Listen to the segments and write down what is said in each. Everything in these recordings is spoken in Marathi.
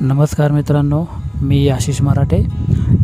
नमस्कार मित्रांनो मी आशिष मराठे.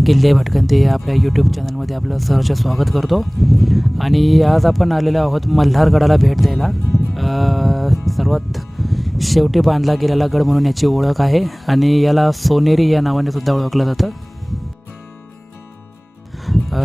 किल्ले भटकंती या आपल्या यूट्यूब चॅनलमध्ये आपलं सहर्ष स्वागत करतो. आणि आज आपण आलेलो आहोत मल्हारगडाला भेट द्यायला. सर्वात शेवटी बांधला गेलेला गड म्हणून याची ओळख आहे. आणि याला सोनेरी या नावाने सुद्धा ओळखलं जातं.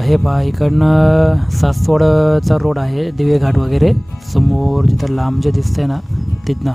हे पहा इकडनं सासवडचा रोड आहे दिवे घाट वगैरे. समोर जिथं लांब जे दिसतंय ना तिथनं.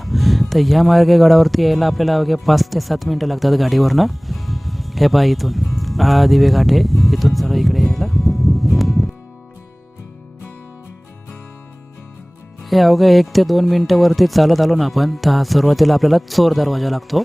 तर ह्या मार्गे गडावरती यायला आपल्याला अवघे पाच ते सात मिनटं लागतात गाडीवरनं. हे पहा इथून. हा दिवे घाट आहे इथून सरळ इकडे यायला. हे अवघ्या एक ते दोन मिनटावरती चालत आलो ना आपण तर हा सुरुवातीला आपल्याला चोर दरवाजा लागतो.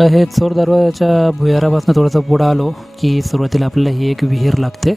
हे चोर दरवाजाच्या भुयारापासून थोडंसं पुढं आलो की सुरुवातीला आपल्याला ही एक विहीर लागते.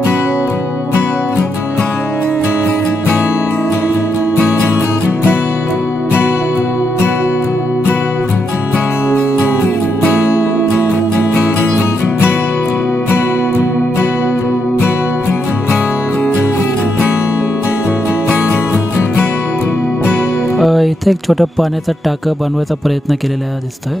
इथे एक छोटं पाण्याचं टाकं बनवायचा प्रयत्न केलेला दिसतोय.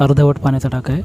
अर्धवट पाण्याचा टाकं आहे.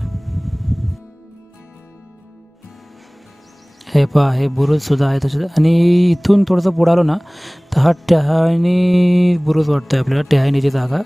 हे पहा हे बुरुज सुद्धा आहे तसे आणि इथून थोडंसं पुढं आलो ना तर हा टहाणी बुरुज वाटतोय आपल्याला. टहाणीची जागा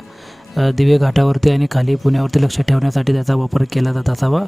दिवे घाटावरती आणि खाली पुण्यावरती लक्ष ठेवण्यासाठी त्याचा वापर केला जात असावा.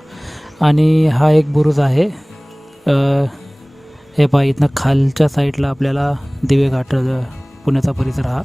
आणि हा एक बुरुज आहे. हे पहा इथनं खालच्या साईडला आपल्याला दिवे घाट पुण्याचा परिसर हा.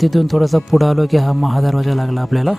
तिथून थोडंसं पुढं आलो की हा महादरवाजा लागला आपल्याला.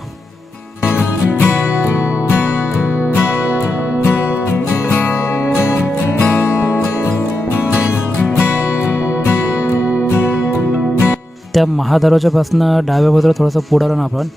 त्या महादरवाजापासून डाव्या बाजूला थोडंसं पुढं आलो ना आपण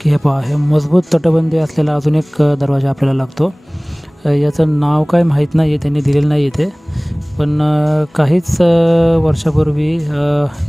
की हे पहा हे मजबूत तटबंदी असलेला अजून एक दरवाजा आपल्याला लागतो. याचं नाव काय माहीत नाही आहे त्यांनी दिलेलं नाही इथे पण काहीच वर्षापूर्वी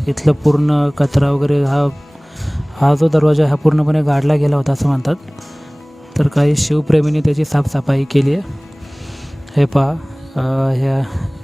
इथलं पूर्ण कचरा वगैरे हा हा जो दरवाजा हा पूर्णपणे गाडला गेला होता असं म्हणतात. तर काही शिवप्रेमींनी त्याची साफसफाई केली आहे. हे पहा ह्या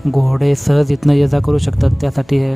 घोडे सहज इथनं ये जा करू शकतात. त्यासाठी हे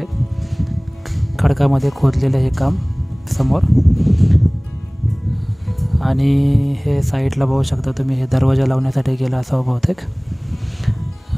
खडकामध्ये खोदलेलं हे काम समोर. आणि हे साईडला बघू शकता तुम्ही हे दरवाजा लावण्यासाठी केला असावं बहुतेक.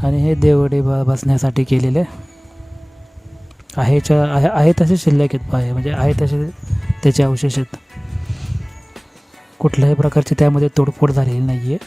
आणि हे देवडे ब बसण्यासाठी केलेले. आहेच्या आहे आहे तसे शिल्लक आहेत पाहे म्हणजे आहे तसे त्याचे अवशेष आहेत. कुठल्याही प्रकारची त्यामध्ये तोडफोड झालेली नाही आहे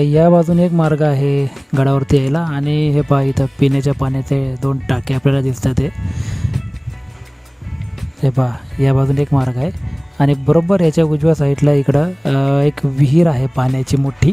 या बाजूने एक मार्ग आहे गडावरती यायला आणि हे पहा इथं पिण्याच्या पाण्याचे दोन टाके आपल्याला दिसतात हे. पहा या बाजूने एक मार्ग आहे आणि बरोबर याच्या उजव्या साईडला इकडं एक विहीर आहे पाण्याची मोठी.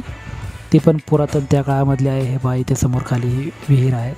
ती पण पुरातन त्या काळामधली आहे. हे पहा इथे समोर खाली ही विहीर आहे.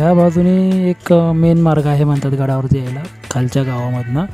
ह्या या बाजूने एक मेन मार्ग आहे म्हणतात गडावरती यायला खालच्या गावामधनं.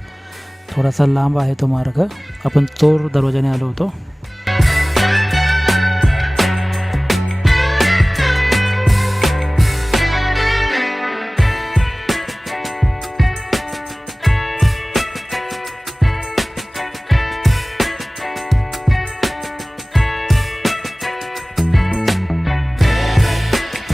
थोडासा लांब आहे तो मार्ग. आपण चोर दरवाजाने आलो होतो.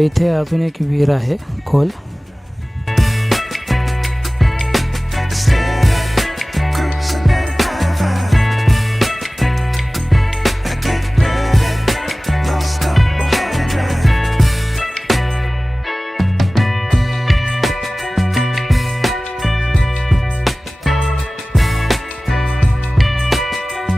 इथे अजून एक विहीर आहे खोल.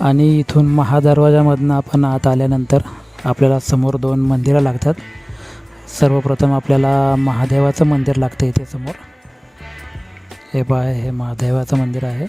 आणि इथून महादरवाजामधनं आपण आत आल्यानंतर आपल्याला समोर दोन मंदिरं लागतात. सर्वप्रथम आपल्याला महादेवाचं मंदिर लागतं इथे समोर. हे बाय हे महादेवाचं मंदिर आहे.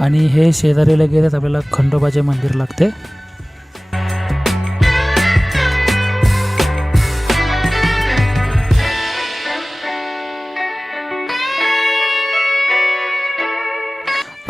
आणि हे शेजारी लगेचच आपल्याला खंडोबाचे मंदिर लागते.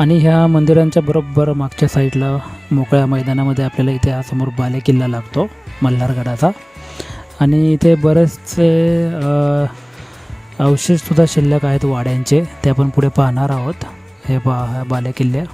आणि ह्या मंदिरांच्या बरोबर मागच्या साईडला मोकळ्या मैदानामध्ये आपल्याला इथे हा समोर बाले किल्ला लागतो मल्हारगडाचा. आणि इथे बरेचसे अवशेषसुद्धा शिल्लक आहेत वाड्यांचे ते आपण पुढे पाहणार आहोत. हे बा बालेकिल्ले बाले किल्ल्या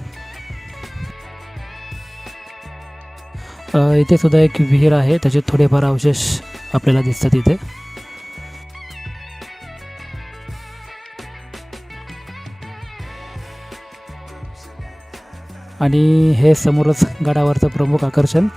इथे सुद्धा एक विहीर आहे त्याचे थोडेफार अवशेष आपल्याला दिसतात इथे. आणि हे समोरच गडावरचं प्रमुख आकर्षण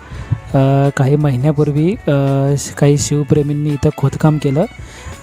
काही महिन्यापूर्वी श- काही शिवप्रेमींनी इथं खोदकाम केलं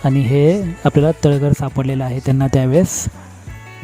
आणि हे आपल्याला तळघर सापडलेलं आहे त्यांना त्यावेळेस.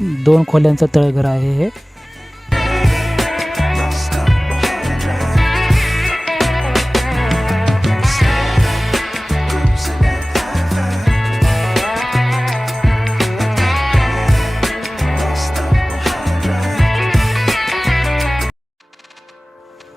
दोन खोल्यांचं तळघर आहे हे.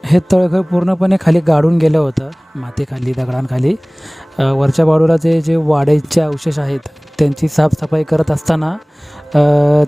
हे तळघर पूर्णपणे खाली गाडून गेलं होतं. मातीखाली दगडांखाली वरच्या बाजूला जे जे वाड्याचे अवशेष आहेत त्यांची साफसफाई करत असताना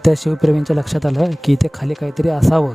त्या शिवप्रेमींच्या लक्षात आलं की इथे खाली काहीतरी असावं.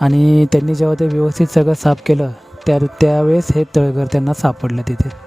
आणि त्यांनी जेव्हा ते व्यवस्थित सगळं साफ केलं त्या त्यावेळेस हे तळघर त्यांना सापडलं तिथे.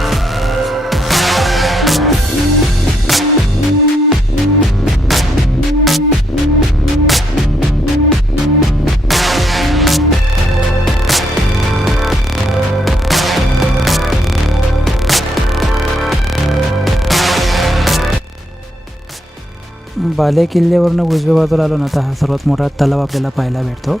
बाले किल्ल्यावरनं उजव्या बाजूला आलो ना तर हा सर्वात मोठा तलाव आपल्याला पाहायला भेटतो.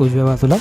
उजव्या बाजूला.